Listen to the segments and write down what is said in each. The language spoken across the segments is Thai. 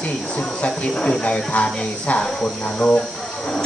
สีซึ่งสถิตอยู่ในธานีสากลนรก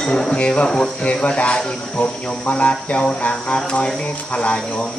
คือเทวบุตรเทวดาอินพรมยมมาราชเจ้านางนาน้อยเมฆขลายม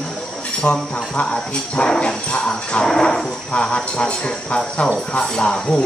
พร้อมทั้งพระอาทิตย์พระจันทร์พระอังคารพระพุธพระหัตถ์พระศุกร์พระเสาพระลาหู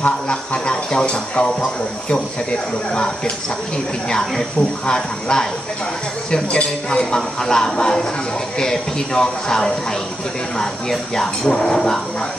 พระลักษณะเจ้าสังเกาพระองค์จงเสด็จลงมาเป็นสักขีพยานในผู้ฆ่าทั้งหลายซึ่งจะได้ทำบังคลาบาสีให้แก่พี่น้องชาวไทยที่ได้มาเยี่ยมยามร่วมสบางนัก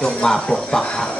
จงมาปกปักหัก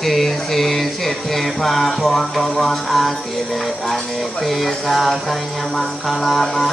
สีสีสิทธิภาพรบวรอาติเลกอเนกตีสาสัญมังคลามหา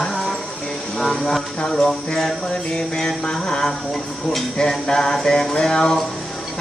มังคังทะลงแทนมือนีแมนมหาคุณคุณแทนดาแดงแล้ว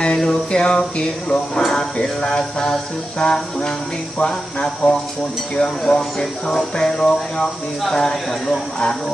ให้ลูกแก้วกิ่งลงมาเป็นราชาสุสานเมืองนิ่งกว้างนาคองคุณเจืองกองเป็นโซไปลงยอกดีกาจะลงอนุ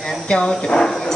แอนเจ้าจุด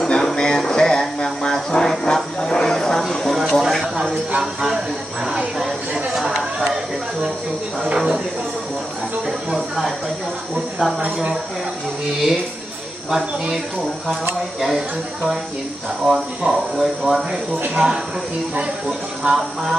เมืองแมนแสนเมืองมาช่วยครับเมื่อดีซ้ำคุณคงทะลึกอังคารถึงหาไปเป็นสาไปเป็นชั่วสุขสรุปพวกอันเป็นพวกไล่ประโยชน์อุตตมโยแก่ดีดี วันนี้ผู้ขาน้อยใจคึกซอยยินสะอ่อนขออวยพรให้ทุกท่านผู้ที่ทำบุญทำมา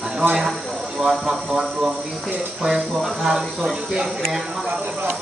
ขาน้อยฮักวอนพระพรดวงวิเศษแควพวงทางสมเจ๊งแมงมัก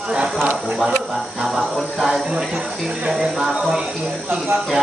แต่พระอุบัติปัญหาว่าคนตายทั่วทุกสิ่งจะได้มาพบกินกินใจ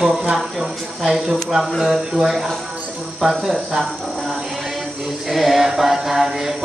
พวกท่านจงใส่สุขลำเลิศด้วยอัคุประเสริฐสัมมาดิเสปะทานิโป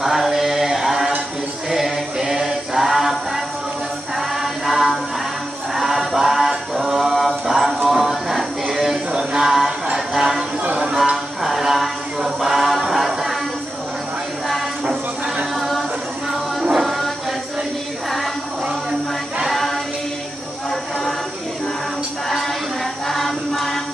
คาเล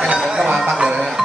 ขณะนั้นก็มาตั้งเลยนะ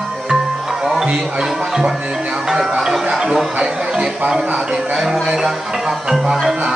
ก็มีอายุมากวันหนึ่งยาวให้ปลาเขาจะลงไข่ไข่เจ็บปลาหน้าเด็กได้ไม่ได้รักขับภาพขับปลาหน้า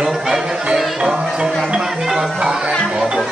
ลงไข่ไข่เจ็บขอให้โครงการมั่นมีความภาคแรงขอบุญ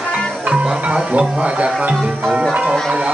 ความพระหลวงพ่อจะมั่นถึงหลวงพ่อไม่ละ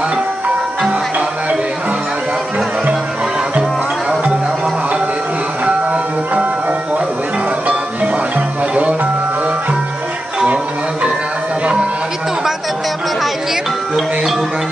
นาสบายพี่ตู่บางเต็มๆเลยถ่ายคลิปตุเมตุกัง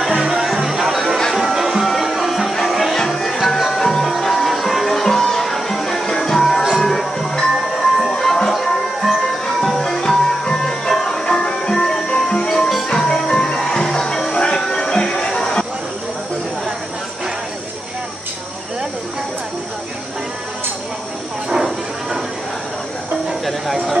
had a nice night.